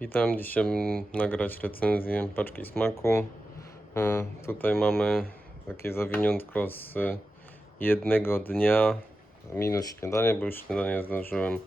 Witam, dzisiaj nagrać recenzję paczki smaku. E, Tutaj mamy takie zawiniątko z jednego dnia, minus śniadanie, bo już śniadanie zdążyłem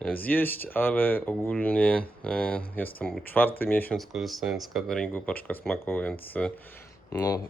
e, zjeść, ale ogólnie e, jestem czwarty miesiąc korzystając z cateringu paczka smaku, więc no,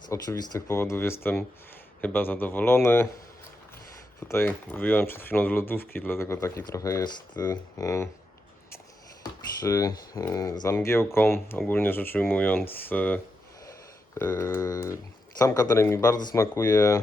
z oczywistych powodów jestem chyba zadowolony. Tutaj wyjąłem przed chwilą z lodówki, dlatego taki trochę jest przy y, z Angiełką, ogólnie rzecz ujmując. y, y, Sam catering mi bardzo smakuje.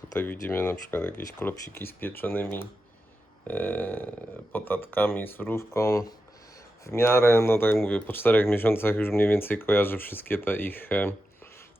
Tutaj widzimy na przykład jakieś klopsiki z pieczonymi potatkami, surówką. W miarę, no tak jak mówię, po czterech miesiącach już mniej więcej kojarzę wszystkie te ich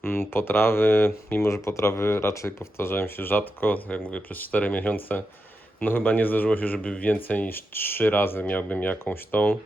mm, potrawy, mimo że potrawy raczej powtarzają się rzadko, tak jak mówię, przez 4 miesiące. No chyba nie zdarzyło się, żeby więcej niż 3 razy miałbym jakąś tą,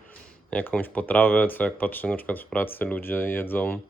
jakąś potrawę, co jak patrzę na przykład w pracy ludzie jedzą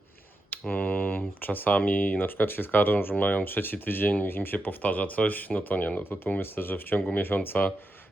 mm, czasami i na przykład się skarżą, że mają trzeci tydzień im się powtarza coś, no to nie, no to tu myślę, że w ciągu miesiąca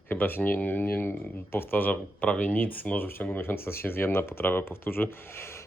chyba się nie, nie, nie powtarza prawie nic, może w ciągu miesiąca się z jedna potrawa powtórzy.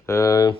E,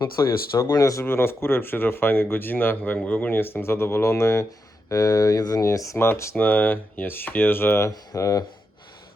no co jeszcze? Ogólnie rzecz biorąc, kurier przyjeżdża w fajnych godzinach. Tak mówię, ogólnie jestem zadowolony. E, jedzenie jest smaczne, jest świeże.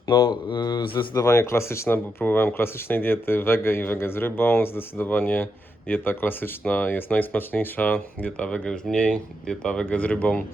No, y, zdecydowanie klasyczna, bo próbowałem klasycznej diety, wege i wege z rybą. Zdecydowanie dieta klasyczna jest najsmaczniejsza, dieta wege już mniej, dieta wege z rybą.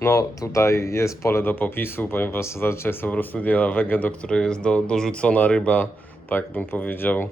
No, tutaj jest pole do popisu, ponieważ zazwyczaj jest po prostu dieta wege, do której jest do, dorzucona ryba, tak bym powiedział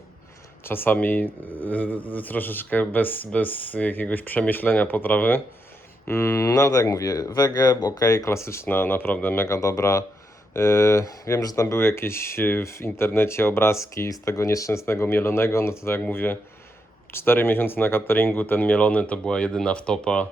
czasami y, troszeczkę bez, bez jakiegoś przemyślenia potrawy. No ale tak jak mówię, wege, ok, klasyczna, naprawdę mega dobra. Y, Wiem, że tam były jakieś y, w internecie obrazki z tego nieszczęsnego mielonego, no to tak jak mówię, 4 miesiące na cateringu, ten mielony to była jedyna wtopa,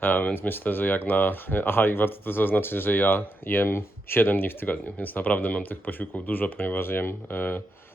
a więc myślę, że jak na... Aha, i warto to zaznaczyć, że ja jem 7 dni w tygodniu, więc naprawdę mam tych posiłków dużo, ponieważ jem e,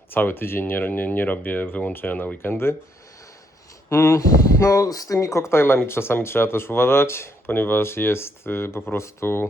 cały tydzień, nie, nie, nie robię wyłączenia na weekendy. Mm, No, z tymi koktajlami czasami trzeba też uważać, ponieważ jest po prostu,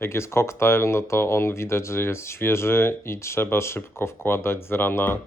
jak jest koktajl, no to on widać, że jest świeży i trzeba szybko wkładać z rana,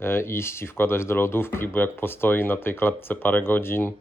y, iść i wkładać do lodówki, bo jak postoi na tej klatce parę godzin,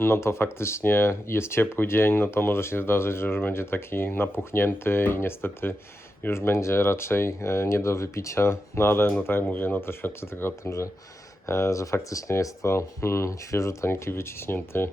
no to faktycznie jest ciepły dzień, no to może się zdarzyć, że już będzie taki napuchnięty i niestety już będzie raczej e, nie do wypicia, no ale no tak jak mówię, no to świadczy tylko o tym, że, e, że faktycznie jest to mm, świeżuteńki, wyciśnięty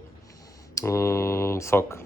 mm, sok,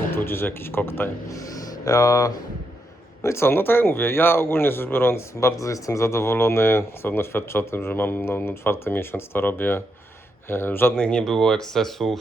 no, tudzież jakiś koktajl. Ja... No i co, no tak jak mówię, ja ogólnie rzecz biorąc bardzo jestem zadowolony, co świadczy o tym, że mam no, no czwarty miesiąc to robię. E, Żadnych nie było ekscesów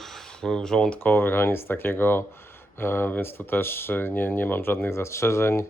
żołądkowych ani nic takiego, e, więc tu też e, nie, nie mam żadnych zastrzeżeń.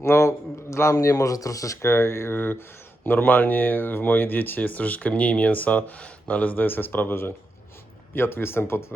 No, dla mnie może troszeczkę normalnie w mojej diecie jest troszeczkę mniej mięsa, no ale zdaję sobie sprawę, że ja tu jestem pod,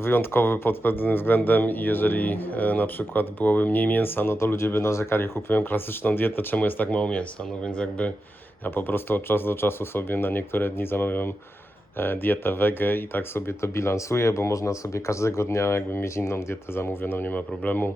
wyjątkowy pod pewnym względem i jeżeli e, na przykład byłoby mniej mięsa, no to ludzie by narzekali, kupują klasyczną dietę, czemu jest tak mało mięsa. No więc jakby ja po prostu od czasu do czasu sobie na niektóre dni zamawiam e, dietę wege i tak sobie to bilansuję, bo można sobie każdego dnia jakby mieć inną dietę zamówioną, nie ma problemu.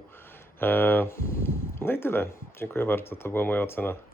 E, No i tyle. Dziękuję bardzo, to była moja ocena.